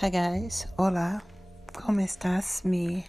Hi guys, hola, ¿cómo estás mi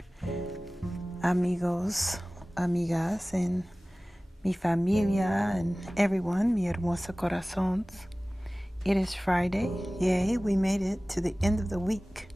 amigos, amigas, and mi familia and everyone, mi hermoso corazones? It is Friday. Yay, we made it to the end of the week.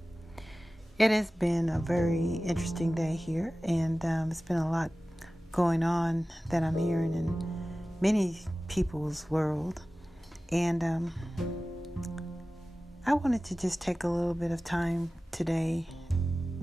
It has been a very interesting day here, and um, it's been a lot going on that I'm hearing in many people's world. And um, I wanted to just take a little bit of time today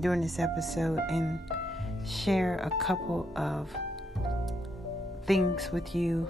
during this episode and share a couple of things with you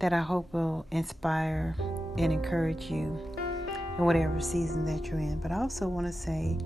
that I hope will inspire and encourage you in whatever season that you're in. But I also want to say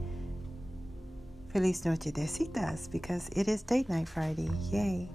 Feliz Noche de Citas because it is date night Friday. Yay!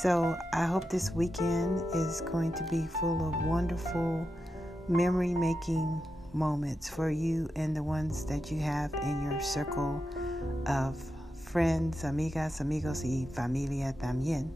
So I hope this weekend is going to be full of wonderful memory making moments for you and the ones that you have in your circle of friends, amigas, amigos, y familia también.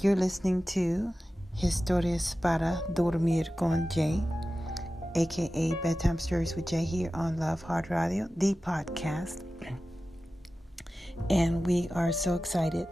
You're listening to Historias para Dormir con Jay, aka Bedtime Stories with Jay, here on Love Heart Radio, the podcast. And we are so excited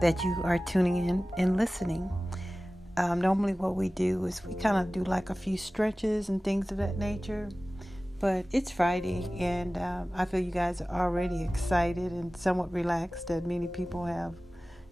that you are tuning in and listening. Um, normally, what we do is we kind of do like a few stretches and things of that nature. But it's Friday, and um, I feel you guys are already excited and somewhat relaxed that many people have,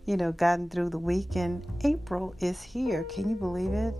you know, gotten through the week. And April is here. Can you believe it?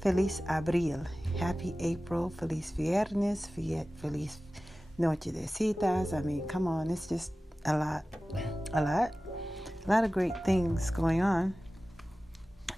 Feliz Abril. Happy April. Feliz Viernes. Feliz Noche de Citas. I mean, come on, it's just a lot. A lot. A lot of great things going on.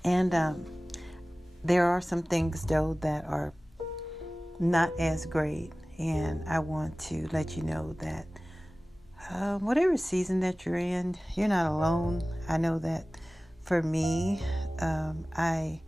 And um, there are some things, though, that are not as great. And I want to let you know that uh, whatever season that you're in, you're not alone. I know that for me, um, I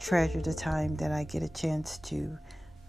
treasure the time that I get a chance to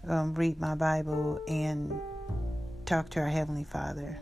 um, read my Bible and talk to our Heavenly Father.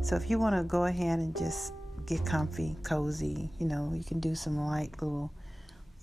So if you want to go ahead and just get comfy, cozy, you know, you can do some light little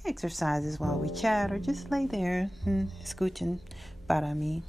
exercises while we chat or just lay there and escuchen para mí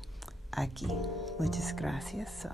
aquí. Muchas gracias. So,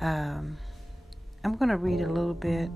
um, I'm going to read a little bit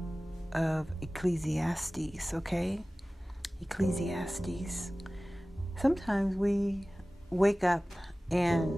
of Ecclesiastes, okay? Ecclesiastes. Sometimes we wake up and,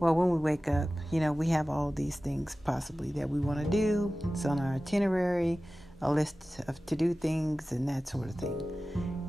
well, when we wake up, you know, we have all these things possibly that we want to do. It's on our itinerary a list of to do things and that sort of thing.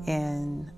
And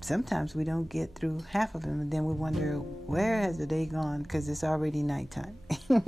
sometimes we don't get through half of them, and then we wonder where has the day gone because it's already nighttime.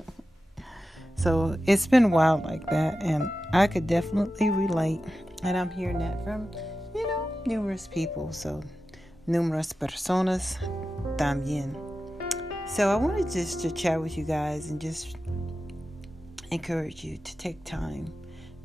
so it's been wild like that, and I could definitely relate. And I'm hearing that from, you know, numerous people. So, numerous personas también. So I wanted just to chat with you guys and just encourage you to take time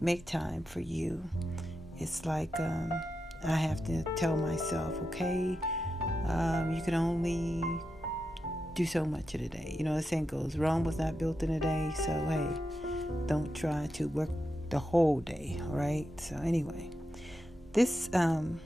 make time for you. It's like um, I have to tell myself, okay, um, you can only do so much in a day. You know, the saying goes, Rome was not built in a day, so hey, don't try to work the whole day, all right? So, anyway, this um,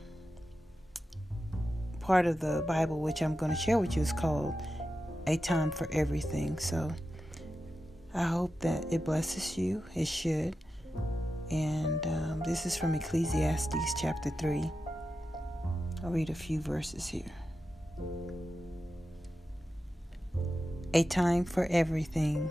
part of the Bible, which I'm going to share with you, is called A Time for Everything. So, I hope that it blesses you. It should. And um, this is from Ecclesiastes chapter 3. I'll read a few verses here. A time for everything.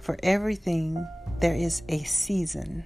For everything, there is a season,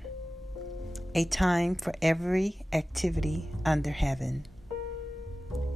a time for every activity under heaven,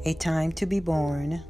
a time to be born,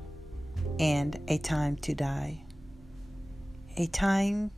and a time to die, a time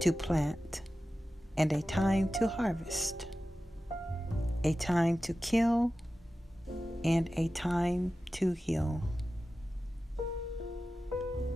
to plant and a time to harvest, a time to kill, and a time to heal,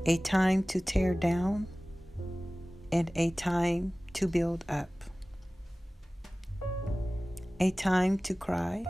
a time to tear down, and a time to build up, a time to cry,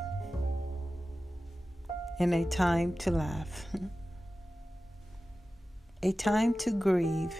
and a time to laugh, a time to grieve,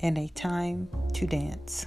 and a time to dance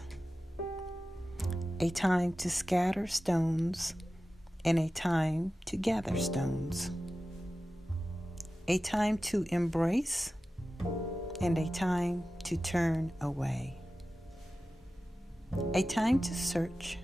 a time to scatter stones, and a time to gather stones, a time to embrace, and a time to turn away. A time to search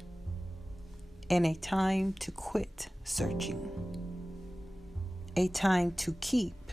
and a time to quit searching. A time to keep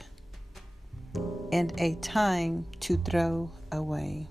and a time to throw away.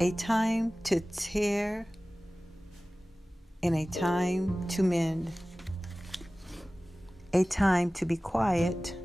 A time to tear and a time to mend. A time to be quiet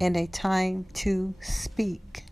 and a time to speak.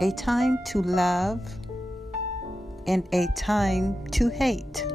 A time to love and a time to hate.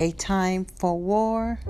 A time for war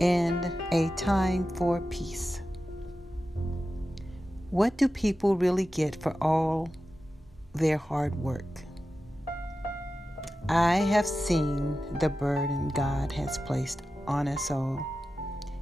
and a time for peace. What do people really get for all their hard work? I have seen the burden God has placed on us all.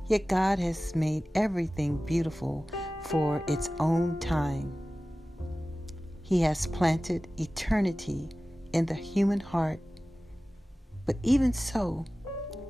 Yet God has made everything beautiful for its own time. He has planted eternity in the human heart. But even so,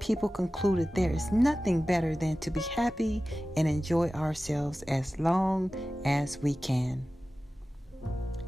people concluded there is nothing better than to be happy and enjoy ourselves as long as we can.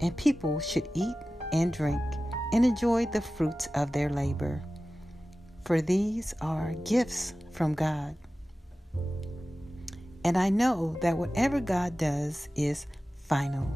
And people should eat and drink and enjoy the fruits of their labor. For these are gifts from God. And I know that whatever God does is final.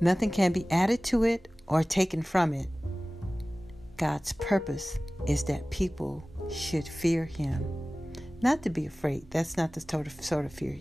Nothing can be added to it or taken from it. God's purpose is that people should fear Him, not to be afraid. That's not the sort of, sort of fear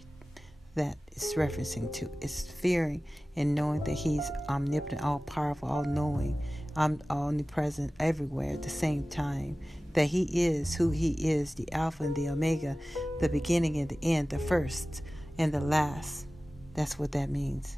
that it's referencing to. It's fearing and knowing that He's omnipotent, all powerful, all knowing, omnipresent everywhere at the same time. That He is who He is, the Alpha and the Omega, the beginning and the end, the first and the last. That's what that means.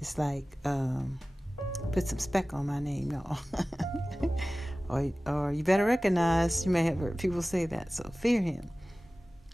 It's like um, put some speck on my name, no. or, or you better recognize. You may have heard people say that. So fear Him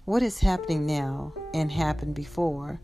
what is happening now and happened before,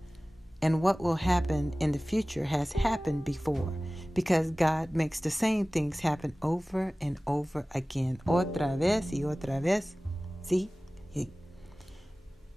and what will happen in the future has happened before because God makes the same things happen over and over again. Otra vez y otra vez. See?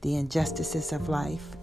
The injustices of life.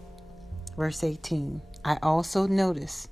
Verse 18 I also notice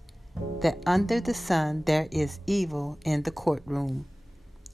that under the sun there is evil in the courtroom.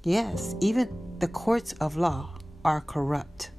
Yes, even the courts of law are corrupt.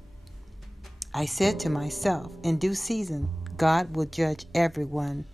I said to myself, in due season, God will judge everyone,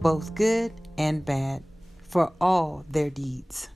both good and bad, for all their deeds.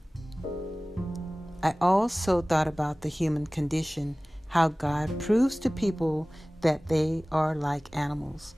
I also thought about the human condition, how God proves to people that they are like animals.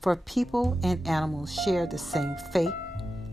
For people and animals share the same fate,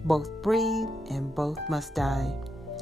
both breathe and both must die.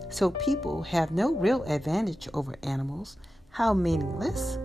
So people have no real advantage over animals. How meaningless!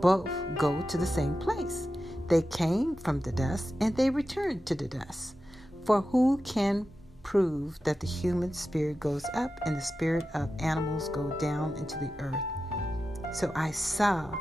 both go to the same place. They came from the dust and they returned to the dust. For who can prove that the human spirit goes up and the spirit of animals go down into the earth? So I saw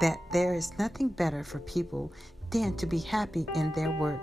that there is nothing better for people than to be happy in their work.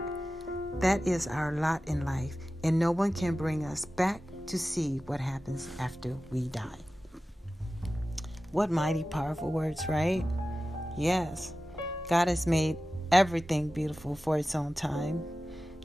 That is our lot in life, and no one can bring us back to see what happens after we die. What mighty, powerful words, right? Yes, God has made everything beautiful for its own time,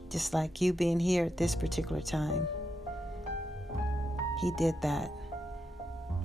just like you being here at this particular time. He did that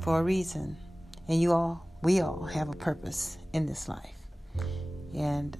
for a reason. And you all, we all have a purpose in this life. And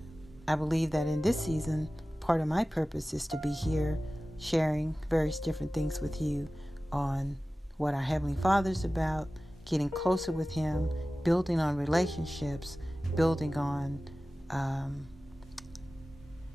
I believe that in this season, part of my purpose is to be here sharing various different things with you on what our Heavenly Father's about, getting closer with Him, building on relationships, building on um,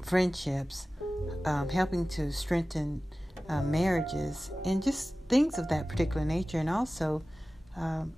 friendships, um, helping to strengthen uh, marriages, and just things of that particular nature. And also, um,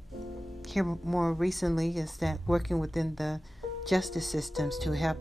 here more recently, is that working within the justice systems to help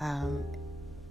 um,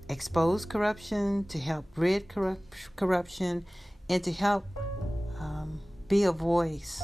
expose corruption, to help rid corrupt- corruption, and to help be a voice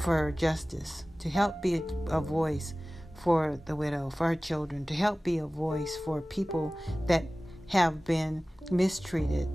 for justice, to help be a, a voice for the widow, for her children, to help be a voice for people that have been mistreated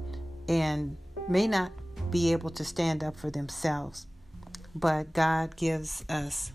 and may not be able to stand up for themselves. But God gives us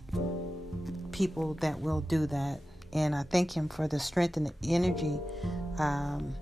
people that will do that And I thank Him for the strength and the energy um,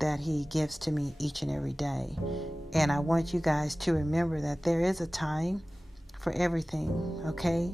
that He gives to me each and every day. And I want you guys to remember that there is a time for everything, okay?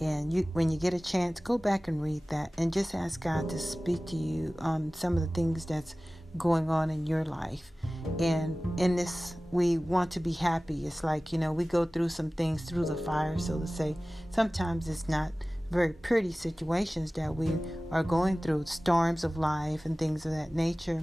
And you, when you get a chance, go back and read that and just ask God to speak to you on some of the things that's going on in your life. And in this, we want to be happy. It's like, you know, we go through some things through the fire, so to say. Sometimes it's not very pretty situations that we are going through, storms of life and things of that nature.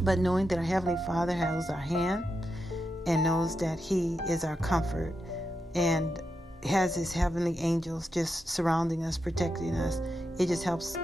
But knowing that our Heavenly Father has our hand and knows that He is our comfort and has His heavenly angels just surrounding us, protecting us, it just helps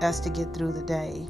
us to get through the day.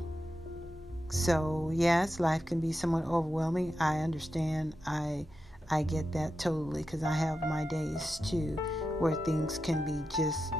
So, yes, life can be somewhat overwhelming. I understand. I I get that totally because I have my days too where things can be just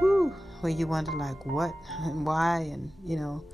whoo, where you wonder like what and why and you know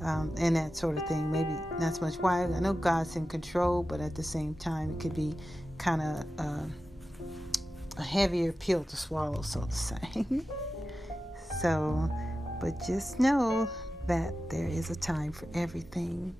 um, and that sort of thing. Maybe not so much why. I know God's in control, but at the same time, it could be kind of uh, a heavier pill to swallow, so to say. so, but just know that there is a time for everything,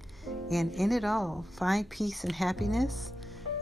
and in it all, find peace and happiness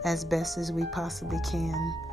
as best as we possibly can.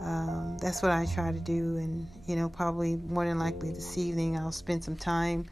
Um, that's what I try to do, and you know, probably more than likely this evening I'll spend some time.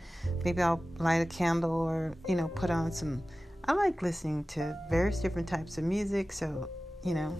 Maybe I'll light a candle or you know, put on some. I like listening to various different types of music, so you know,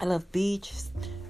I love beach,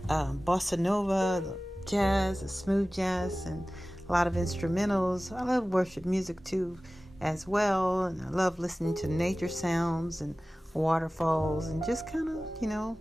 um, bossa nova, jazz, smooth jazz, and a lot of instrumentals. I love worship music too, as well, and I love listening to nature sounds and waterfalls, and just kind of you know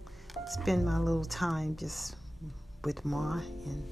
spend my little time just with Ma and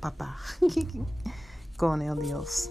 Papá con el Dios.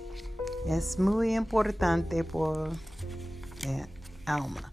Es muy importante por eh, alma.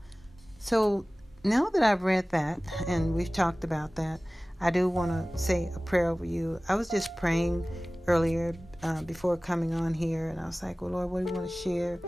So now that I've read that and we've talked about that, I do want to say a prayer over you. I was just praying earlier uh, before coming on here, and I was like, "Well, Lord, what do you want to share?"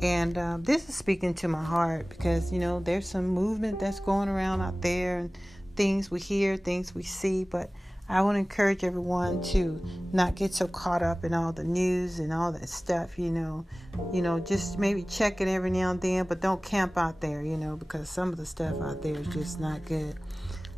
And uh, this is speaking to my heart because you know there's some movement that's going around out there, and things we hear, things we see, but I want to encourage everyone to not get so caught up in all the news and all that stuff, you know. You know, just maybe check it every now and then, but don't camp out there, you know, because some of the stuff out there is just not good.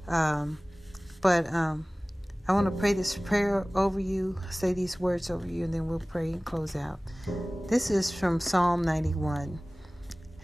Um, but um, I want to pray this prayer over you, say these words over you, and then we'll pray and close out. This is from Psalm 91.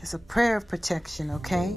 It's a prayer of protection, okay?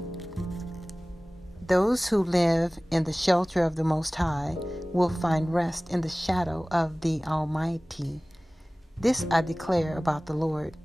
Those who live in the shelter of the Most High will find rest in the shadow of the Almighty. This I declare about the Lord.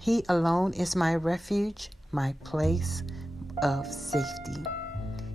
He alone is my refuge, my place of safety.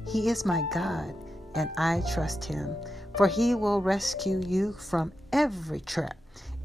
He is my God, and I trust him, for he will rescue you from every trap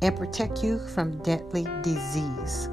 and protect you from deadly disease.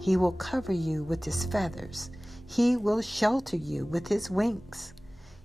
He will cover you with his feathers. He will shelter you with his wings.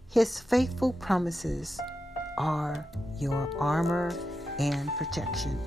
His faithful promises are your armor and protection.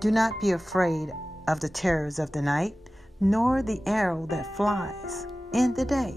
Do not be afraid of the terrors of the night, nor the arrow that flies in the day.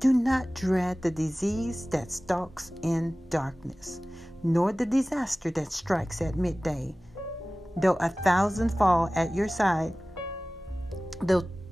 Do not dread the disease that stalks in darkness, nor the disaster that strikes at midday. Though a thousand fall at your side, though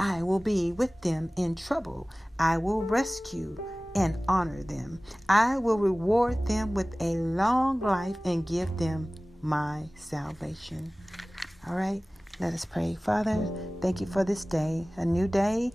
I will be with them in trouble. I will rescue and honor them. I will reward them with a long life and give them my salvation. All right. Let us pray. Father, thank you for this day, a new day,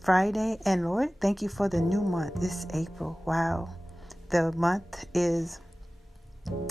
Friday. And Lord, thank you for the new month. This April. Wow. The month is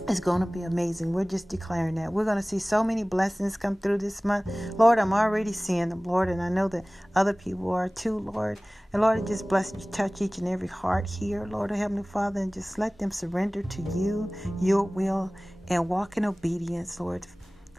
it's going to be amazing. We're just declaring that. We're going to see so many blessings come through this month. Lord, I'm already seeing them, Lord, and I know that other people are too, Lord. And Lord, just bless you, touch each and every heart here, Lord, Heavenly Father, and just let them surrender to you, your will, and walk in obedience, Lord.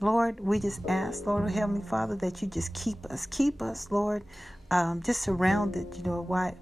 Lord, we just ask, Lord, Heavenly Father, that you just keep us, keep us, Lord, um, just surrounded, you know, why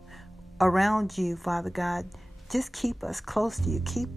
around you, Father God. Just keep us close to you. Keep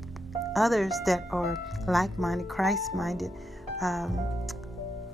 others that are like minded, Christ minded, um,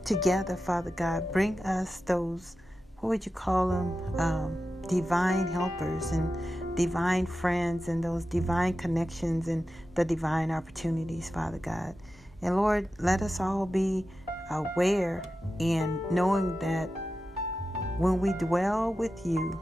together, Father God. Bring us those, what would you call them? Um, divine helpers and divine friends and those divine connections and the divine opportunities, Father God. And Lord, let us all be aware and knowing that when we dwell with you,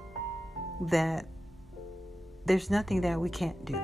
that there's nothing that we can't do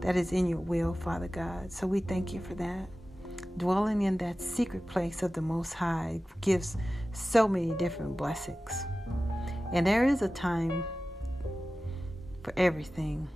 that is in your will, Father God. So we thank you for that. Dwelling in that secret place of the Most High gives so many different blessings. And there is a time for everything.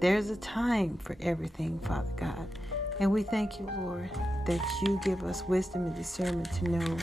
There's a time for everything, Father God. And we thank you, Lord, that you give us wisdom and discernment to know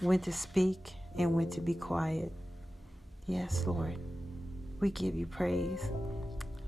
when to speak and when to be quiet. Yes, Lord. We give you praise.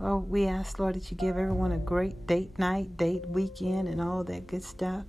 Oh, we ask, Lord, that you give everyone a great date night, date weekend, and all that good stuff.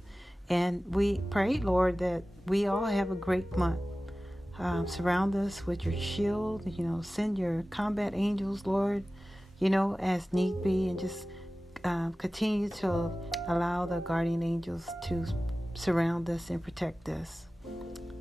And we pray, Lord, that we all have a great month. Um, surround us with your shield. You know, send your combat angels, Lord, you know, as need be, and just um, continue to allow the guardian angels to surround us and protect us.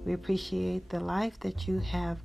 We appreciate the life that you have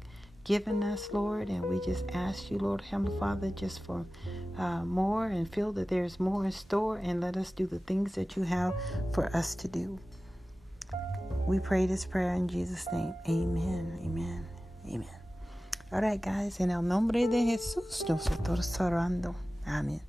given us, Lord. And we just ask you, Lord Heavenly Father, just for uh, more and feel that there's more in store and let us do the things that you have for us to do. We pray this prayer in Jesus' name. Amen. Amen. Amen. All right, guys. En el nombre de Jesús, nosotros orando. Amen.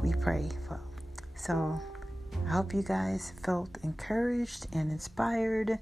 We pray for. So, I hope you guys felt encouraged and inspired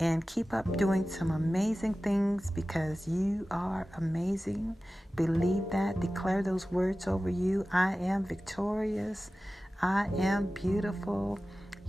and keep up doing some amazing things because you are amazing. Believe that. Declare those words over you. I am victorious. I am beautiful.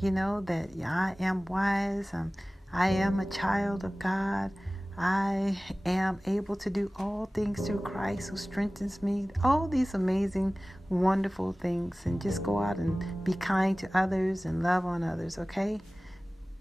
You know that I am wise. Um, I am a child of God. I am able to do all things through Christ who strengthens me. All these amazing, wonderful things. And just go out and be kind to others and love on others, okay?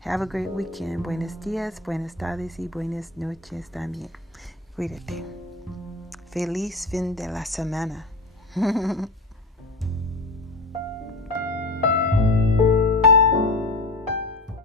Have a great weekend. Buenos días, buenas tardes y buenas noches también. Cuídate. Feliz fin de la semana.